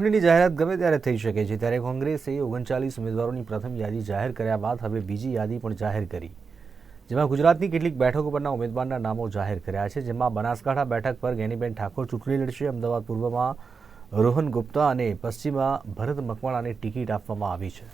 ચૂંટણીની જાહેરાત ગમે ત્યારે થઈ શકે છે, ત્યારે કોંગ્રેસે ઓગણચાલીસ ઉમેદવારોની પ્રથમ યાદી જાહેર કર્યા બાદ હવે બીજી યાદી પણ જાહેર કરી. જેમાં ગુજરાતની કેટલીક બેઠકો પરના ઉમેદવારના નામો જાહેર કર્યા છે, જેમાં બનાસકાંઠા બેઠક પર ગેનીબેન ઠાકોર ચૂંટણી લડશે, અમદાવાદ પૂર્વમાં રોહન ગુપ્તા અને પશ્ચિમમાં ભરત મકવાણાને ટિકિટ આપવામાં આવી છે.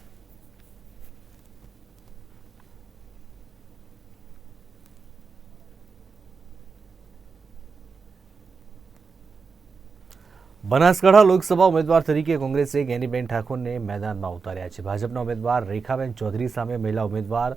બનાસકાંઠા લોકસભા ઉમેદવાર તરીકે કોંગ્રેસે ગેનીબેન ઠાકોરને મેદાનમાં ઉતાર્યા છે. ભાજપના ઉમેદવાર રેખાબેન ચૌધરી સામે મહિલા ઉમેદવાર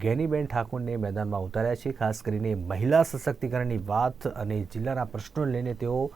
ગેનીબેન ઠાકોરને મેદાનમાં ઉતાર્યા છે. ખાસ કરીને મહિલા સશક્તિકરણની વાત અને જિલ્લાના પ્રશ્નો લઈને તેઓ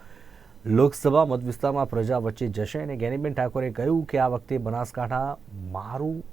લોકસભા મતવિસ્તારમાં પ્રજા વચ્ચે જશે અને ગેનીબેન ઠાકોરે કહ્યું કે આ વખતે બનાસકાંઠા મારું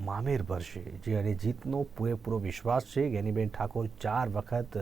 મામેર ભરશે. જે અને જીતનો પૂરેપૂરો વિશ્વાસ છે. ગેનીબેન ઠાકોર ચાર વખત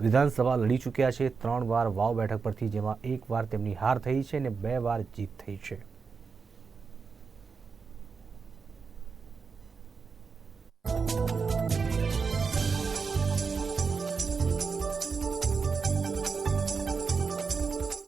વિધાનસભા લડી ચૂક્યા છે. ત્રણ વાર વાવ બેઠક પરથી જેમાં એક વાર તેમની હાર થઈ છે અને બે વાર જીત થઈ છે.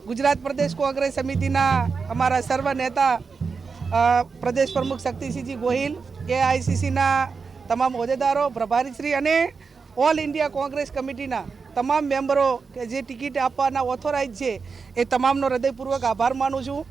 ગુજરાત પ્રદેશ કોંગ્રેસ સમિતિના અમારા સર્વ નેતા પ્રદેશ પ્રમુખ શક્તિસિંહજી ગોહિલ એઆઈસીસીના તમામ હોદ્દેદારો, પ્રભારીશ્રી અને ઓલ ઇન્ડિયા કોંગ્રેસ કમિટીના તમામ મેમ્બરો કે જે ટિકિટ આપવાના ઓથોરાઇઝ છે, એ તમામનો હૃદયપૂર્વક આભાર માનું છું.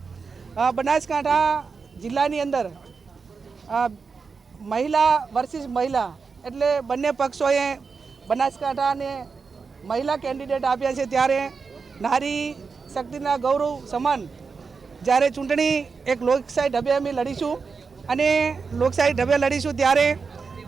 બનાસકાંઠા જિલ્લાની અંદર મહિલા વર્સિસ મહિલા, એટલે બંને પક્ષોએ બનાસકાંઠાને મહિલા કેન્ડિડેટ આપ્યા છે ત્યારે નારી શક્તિના ગૌરવ સમાન. જ્યારે ચૂંટણી એક લોકશાહી ઢબે અમે લડીશું અને લોકશાહી ઢબે લડીશું ત્યારે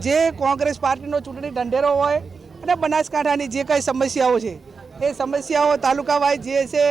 જે કોંગ્રેસ પાર્ટીનો ચૂંટણી ઢંઢેરો હોય અને બનાસકાંઠાની જે કંઈ સમસ્યાઓ છે, એ સમસ્યાઓ તાલુકા વાઇઝ જે છે,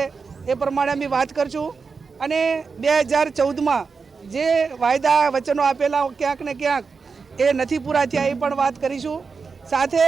એ પ્રમાણે અમે વાત કરશું. અને બે હજાર ચૌદમાં જે વાયદા વચનો આપેલા ક્યાંક ને ક્યાંક, એ નથી પૂરા થયા, એ પણ વાત કરીશું. સાથે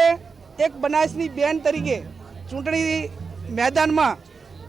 એક બનાસની બેન તરીકે ચૂંટણી મેદાનમાં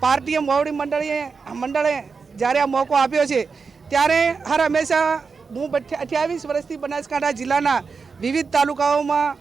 પાર્ટીએ મોવડી મંડળીએ, મંડળે જ્યારે આ મોકો આપ્યો છે, ત્યારે હર હંમેશા હું અઠ્યાવીસ વર્ષથી બનાસકાંઠા જિલ્લાના વિવિધ તાલુકાઓમાં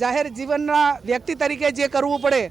જાહેર જીવનના વ્યક્તિ તરીકે જે કરવું પડે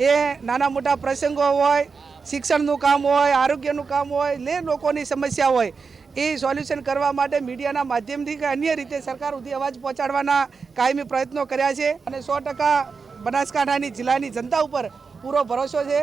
એ નાના મોટા પ્રસંગો હોય, શિક્ષણનું કામ હોય, આરોગ્યનું કામ હોય, લે લોકોની સમસ્યા હોય, એ સોલ્યુશન કરવા માટે મીડિયાના માધ્યમથી કે અન્ય રીતે સરકાર સુધી અવાજ પહોંચાડવાના કાયમી પ્રયત્નો કર્યા છે અને સો ટકા બનાસકાંઠાની જિલ્લાની જનતા ઉપર પૂરો ભરોસો છે.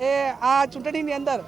એ આ ચૂંટણીની અંદર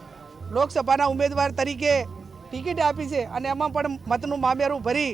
લોકસભાના ઉમેદવાર તરીકે ટિકિટ આપી છે અને એમાં પણ મતનું મામેરું ભરી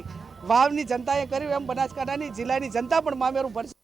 વાવની જનતાએ કર્યું એમ બનાસકાંઠાની જિલ્લાની જનતા પણ મામેરું ભરશે.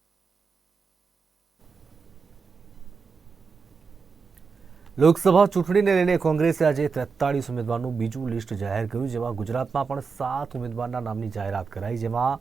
લોકસભા ચૂંટણીને લઈને કોંગ્રેસે આજે ત્રેતાળીસ ઉમેદવારનું બીજું લિસ્ટ જાહેર કર્યું, જેમાં ગુજરાતમાં પણ સાત ઉમેદવારના નામની જાહેરાત કરાઈ, જેમાં